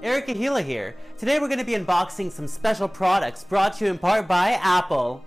Eric Kehela here. Today we're going to be unboxing some special products brought to you in part by Apple.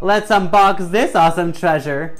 Let's unbox this awesome treasure.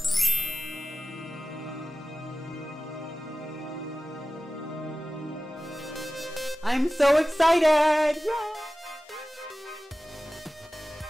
I'm so excited! Yay!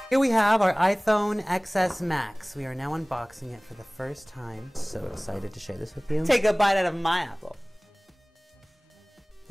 Here we have our iPhone XS Max. We are now unboxing it for the first time. So excited to share this with you. Take a bite out of my apple.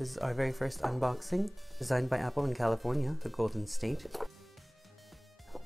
This is our very first unboxing, designed by Apple in California, the Golden State.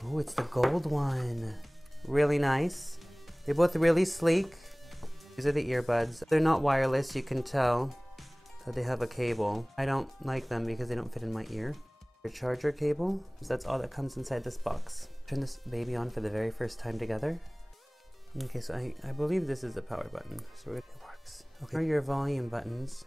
Oh, it's the gold one. Really nice. They're both really sleek. These are the earbuds. They're not wireless, you can tell. So they have a cable. I don't like them because they don't fit in my ear. Your charger cable, so that's all that comes inside this box. Turn this baby on for the very first time together. Okay, so I, I believe this is the power button, so it works. Okay, here are your volume buttons.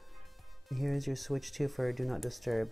Here's your switch too for do not disturb.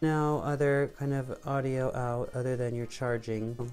Now other kind of audio out other than your charging.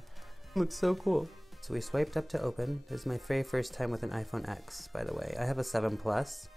Looks so cool. So we swiped up to open. This is my very first time with an iPhone X, by the way. I have a 7 Plus.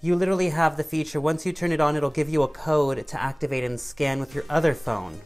You literally have the feature, once you turn it on, it'll give you a code to activate and scan with your other phone.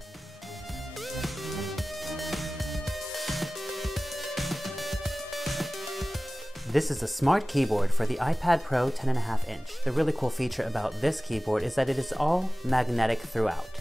This is a smart keyboard for the iPad Pro 10.5 inch. The really cool feature about this keyboard is that it is all magnetic throughout.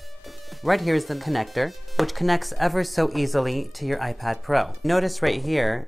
Right here is the connector, which connects ever so easily to your iPad Pro. Notice right here,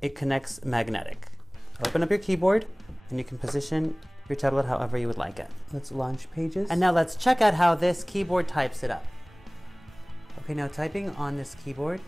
it connects magnetic. Open up your keyboard, and you can position your tablet however you would like it. Let's launch pages. And now let's check out how this keyboard types it up. Okay, now typing on this keyboard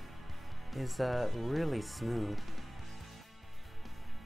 is uh, really smooth.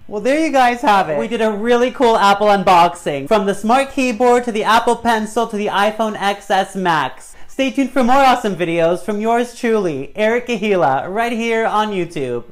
Well, there you guys have it. We did a really cool Apple unboxing. From the smart keyboard to the Apple Pencil to the iPhone XS Max. Stay tuned for more awesome videos from yours truly, Eric Kehela, right here on YouTube.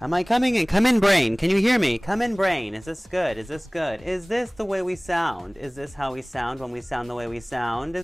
Am I coming in? Come in, brain. Can you hear me? Come in, brain. Is this good? Is this good? Is this the way we sound? Is this how we sound when we sound the way we sound?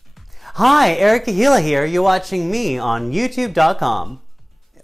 Hi, Eric Kehela here. You're watching me on YouTube.com.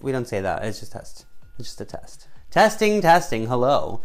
We don't say that. It's just test. It's just a test. Testing, testing. Hello.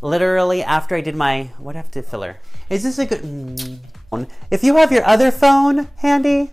Literally after I did my what have to filler. Is this a good? Mm. If you have your other phone handy,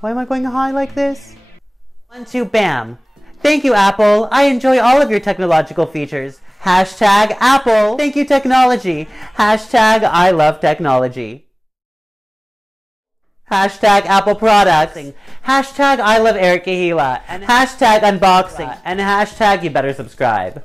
why am I going high like this? One, two, bam. Thank you, Apple. I enjoy all of your technological features. Hashtag Apple. Thank you, technology. Hashtag I love technology. Hashtag Apple products. Hashtag I love Eric Kehela. And hashtag unboxing. And hashtag you better subscribe.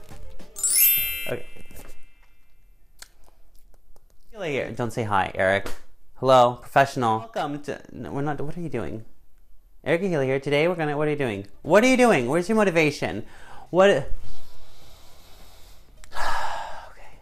Okay. Here. Don't say hi, Eric. Hello, professional. Welcome to. No, we're not. What are you doing? Eric Kehela here. Today we're gonna. What are you doing? What are you doing? Where's your motivation? What? okay.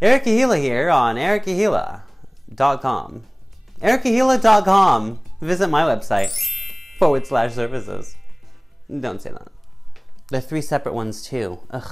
Eric Kehela here on erickehela.com. EricKehela.com. Visit my website forward slash services. Don't say that. They're three separate ones too. Ugh,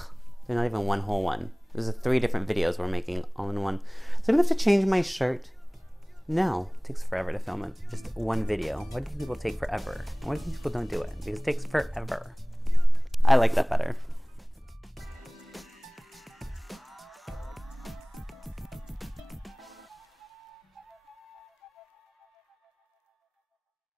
they're not even one whole one. There's three different videos we're making all in one. So I'm gonna have to change my shirt. No, it takes forever to film it. Just one video. Why do people take forever? Why do people don't do it? Because it takes forever. I like that better.